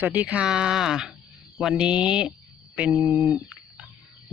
สวัสดีค่ะ วันนี้เป็น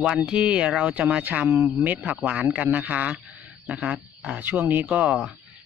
วันที่เราจะมาชำเม็ดผักหวานกันนะคะนะคะอ่าช่วงนี้ก็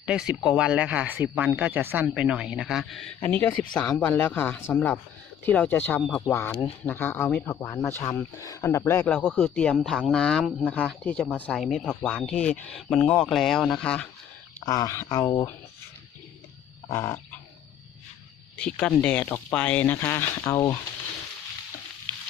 ได้สิบกว่าวันแล้วค่ะสิบวันก็จะสั้นไปหน่อยนะคะ อันนี้ก็สิบสามวันแล้วค่ะสำหรับที่เราจะชำผักหวานนะคะ เอาเม็ดผักหวานมาชำอันดับแรกเราก็คือเตรียมถังน้ำนะคะ ที่จะมาใส่เม็ดผักหวานที่มันงอกแล้วนะคะอ่าเอาอ่า ที่กั้นแดดออกไปนะคะ เอา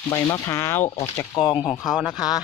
ใบมะพร้าวออกจากกองของเขานะคะ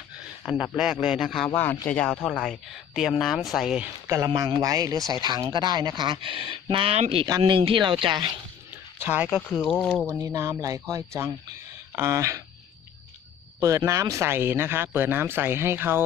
อันดับแรกเลยนะคะ ว่าจะยาวเท่าไหร่ เตรียมน้ำใส่กระมังไว้หรือใส่ถังก็ได้นะคะ น้ำอีกอันหนึงที่เราจะใช้ก็คือ โอ้ วันนี้น้ำไหลค่อยจังอ่าเปิดน้ำใส่นะคะ เปิดน้ำใส่ให้เขา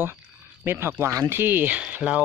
เม็ดผักหวานที่เรา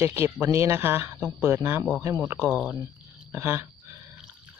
จะเก็บวันนี้นะคะ ต้องเปิดน้ำออกให้หมดก่อนนะคะ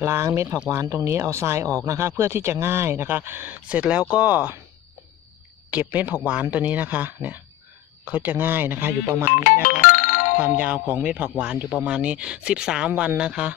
ล้างเม็ดผักหวานตรงนี้เอาทรายออกนะคะ เพื่อที่จะง่ายนะคะ เสร็จแล้วก็ เก็บเม็ดผักหวานตัวนี้นะคะ เนี่ยเขาจะง่ายนะคะ อยู่ประมาณนี้นะคะ ความยาวของเม็ดผักหวานอยู่ประมาณนี้สิบสามวันนะคะ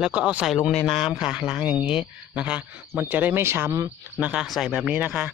แล้วก็เอาใส่ลงในน้ำค่ะ ล้างอย่างนี้นะคะ มันจะได้ไม่ช้ำนะคะ ใส่แบบนี้นะคะ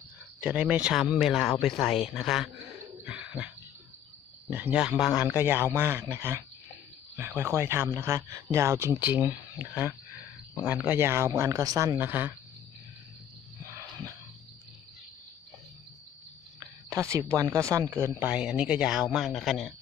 จะได้ไม่ช้ำเวลาเอาไปใส่นะคะนะ ยากบางอันก็ยาวมากนะคะ ค่อยๆทำนะคะ ยาวจริง ๆนะคะ บางอันก็ยาวบางอันก็สั้นนะคะ ถ้าสิบวันก็สั้นเกินไป อันนี้ก็ยาวมากนะคะเนี่ย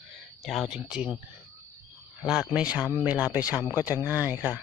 ยาวจริงๆลากไม่ช้ำเวลาไปช้ำก็จะง่ายค่ะ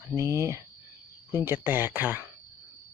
อันนี้เพิ่งจะแตกค่ะ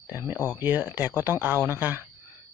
แต่ไม่ออกเยอะแต่ก็ต้องเอานะคะ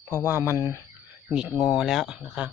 เพราะว่ามัน หงิกงอแล้วนะคะ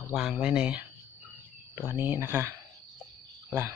าวางไว้ในตัวนี้นะคะล่ะ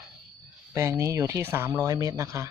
แปลงนี้อยู่ที่สามร้อยเมตรนะคะ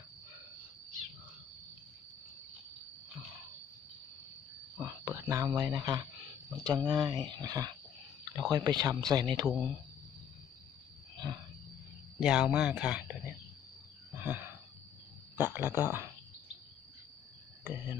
เปิดน้ำไว้นะคะ มันจะง่ายนะคะแล้วค่อยไปชำใส่ในถุง ยาวมากค่ะ ตัวนี้นะกะแล้วก็ เกิน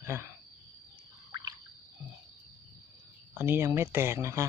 นะคะ อันนี้ยังไม่แตกนะคะ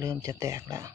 เริ่มจะแตกแล้ว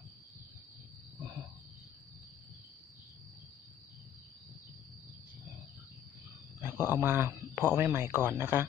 แล้วก็เอามาเพาะไว้ใหม่ก่อนนะคะ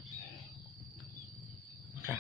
ค่ะ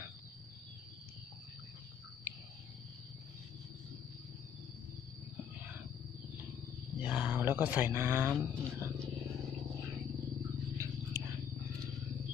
ยาวแล้วก็ใส่น้ำนะคะ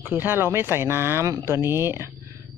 คือถ้าเราไม่ใส่น้ำตัวนี้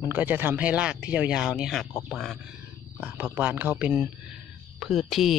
มันก็จะทำให้รากที่ยาวๆนี่หักออกมาผักหวานเขาเป็นพืชที่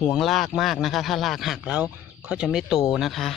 หวงรากมากนะคะ ถ้ารากหักแล้วเขาจะไม่โตนะคะ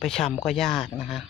ไปชำก็ยากนะคะ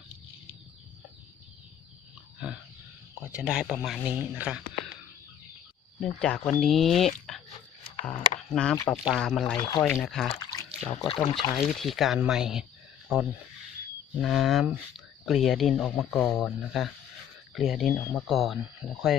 ก็จะได้ประมาณนี้นะคะ เนื่องจากวันนี้น้ำประปามันไหลค่อยนะคะ เราก็ต้องใช้วิธีการใหม่เอาน้ำเกลี่ยดินออกมาก่อนนะคะ ลี่ยดินออกมาก่อน แล้วค่อย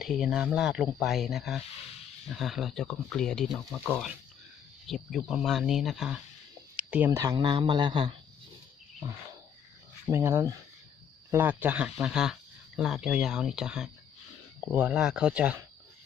เทน้ำราดลงไปนะคะนะคะ เราจะต้องเกลี่ยดินออกมาก่อน เก็บอยู่ประมาณนี้นะคะ เตรียมถังน้ำมาแล้วค่ะไม่งั้นรากจะหักนะคะรากยาวๆนี่จะหัก กลัวรากเขาจะ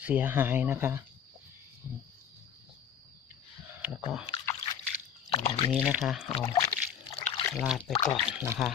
เสียหายนะคะ แล้วก็แบบนี้นะคะ เอาลาดไปก่อนนะคะ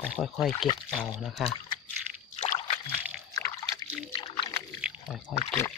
ก็ค่อยๆเก็บเอานะคะ ค่อยๆเก็บ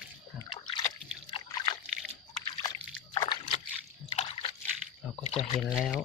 เราก็จะเห็นแล้ว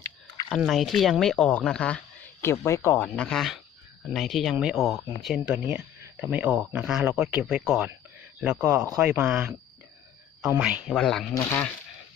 อันไหนที่ยังไม่ออกนะคะ เก็บไว้ก่อนนะคะ อันไหนที่ยังไม่ออกเช่นตัวนี้ถ้าไม่ออกนะคะ เราก็เก็บไว้ก่อน แล้วก็ค่อยมาเอาใหม่วันหลังนะคะ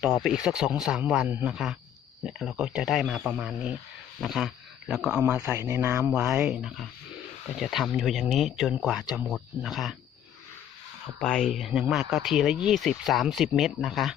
ต่อไปอีกสักสองสามวันนะคะเนี่ยเราก็จะได้มาประมาณนี้ นะคะ แล้วก็เอามาใส่ในน้ำไว้นะคะ ก็จะทำอยู่อย่างนี้จนกว่าจะหมดนะคะ เอาไปอย่างมากก็ทีละยี่สิบสามสิบเม็ดนะคะ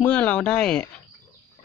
เมื่อเราได้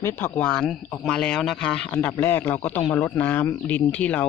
เม็ดผักหวานออกมาแล้วนะคะ อันดับแรกเราก็ต้องมาลดน้ำดินที่เรา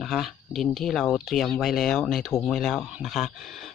นะคะ ดินที่เราเตรียมไว้แล้วในถุงไว้แล้วนะคะ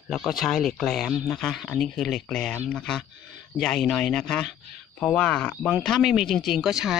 แล้วก็ใช้เหล็กแหลมนะคะ อันนี้คือเหล็กแหลมนะคะ ใหญ่หน่อยนะคะ เพราะว่าบางถ้าไม่มีจริง ๆ ก็ใช้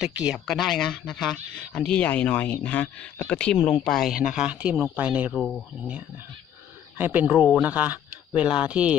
ตะเกียบก็ได้นะนะคะ อันที่ใหญ่หน่อยนะคะ แล้วก็ทิ่มลงไปนะคะ ทิ่มลงไปในรูอย่างเนี้ยนะคะ ให้เป็นรูนะคะ เวลาที่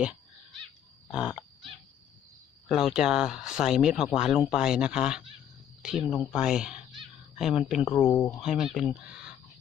เราจะใส่เม็ดผักหวานลงไปนะคะ ทิ่มลงไป ให้มันเป็นรูให้มันเป็น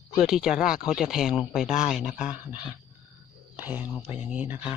เพื่อที่จะรากเขาจะแทงลงไปได้นะคะนะคะแทงลงไปอย่างนี้นะคะ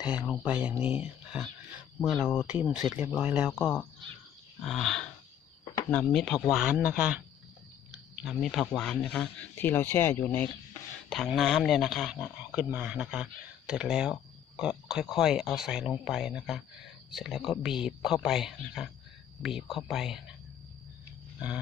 แทงลงไปอย่างนี้นะคะเมื่อเราทิ่มเสร็จเรียบร้อยแล้วก็นำเม็ดผักหวานนะคะนำเม็ดผักหวานนะคะ ที่เราแช่อยู่ในถังน้ำเนี่ยนะคะนะเอาขึ้นมานะคะเสร็จแล้วก็ค่อยๆ เอาใส่ลงไปนะคะ เสร็จแล้วก็บีบเข้าไปนะคะ บีบเข้าไป อ่า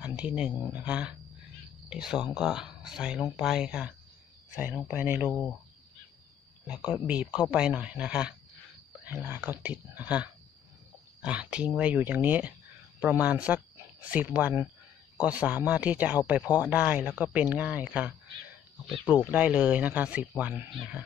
อันที่หนึ่งนะคะ ที่สองก็ใส่ลงไปค่ะ ใส่ลงไปในรู แล้วก็บีบเข้าไปหน่อยนะคะให้ลาเขาติดนะคะอะทิ้งไว้อยู่อย่างนี้ประมาณสักสิบวันก็สามารถที่จะเอาไปเพาะได้แล้วก็เป็นง่ายค่ะ เอาไปปลูกได้เลยนะคะสิบวันนะคะ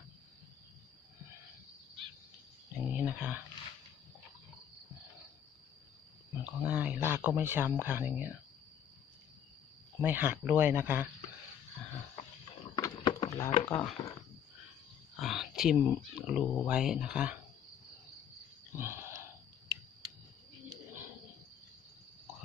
อย่างนี้นะคะ มันก็ง่ายรากก็ไม่ช้ำค่ะอย่างเงี้ย ไม่หักด้วยนะคะแล้วก็อ่าทิ่มรูไว้นะคะ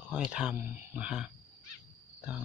ค่อยๆทำนะคะต้อง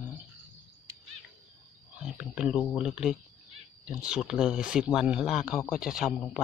ให้เป็นเป็นรูลึกๆ จนสุดเลยสิบวันรากเขาก็จะช้ำลงไป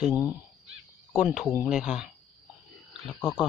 ถึงก้นถุงเลยค่ะ แล้วก็ก็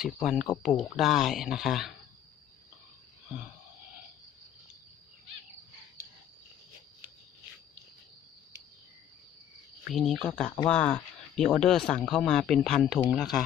สิบวันก็ปลูกได้นะคะปีนี้ก็กะว่ามีออเดอร์สั่งเข้ามาเป็นพันถุงแล้วค่ะ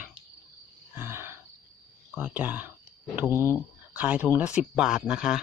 อ่าก็จะถุงขายถุงละสิบบาทนะคะ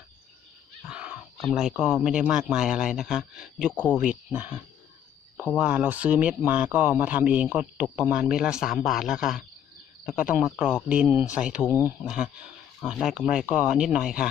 กำไรก็ไม่ได้มากมายอะไรนะคะ ยุคโควิดนะคะ เพราะว่าเราซื้อเม็ดมาก็มาทำเองก็ตกประมาณเม็ดละสามบาทแล้วค่ะ แล้วก็ต้องมากรอกดินใส่ถุงนะคะได้กำไรก็นิดหน่อยค่ะ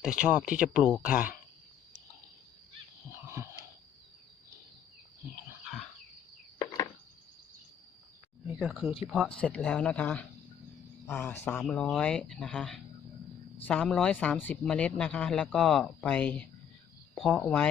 แต่ชอบที่จะปลูกค่ะนี่ก็คือที่เพาะเสร็จแล้วนะคะอ่าสามร้อยนะคะสามร้อยสามสิบเมล็ดนะคะ แล้วก็ไปเพาะไว้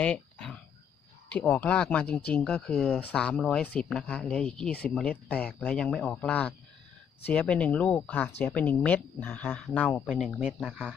ที่ออกรากมาจริง ๆ ก็คือสามร้อยสิบนะคะ เหลืออีกยี่สิบเมล็ดแตกแล้วยังไม่ออกราก เสียไปหนึ่งลูกค่ะ เสียไปหนึ่งเม็ดนะคะ เน่าไปหนึ่งเม็ดนะคะ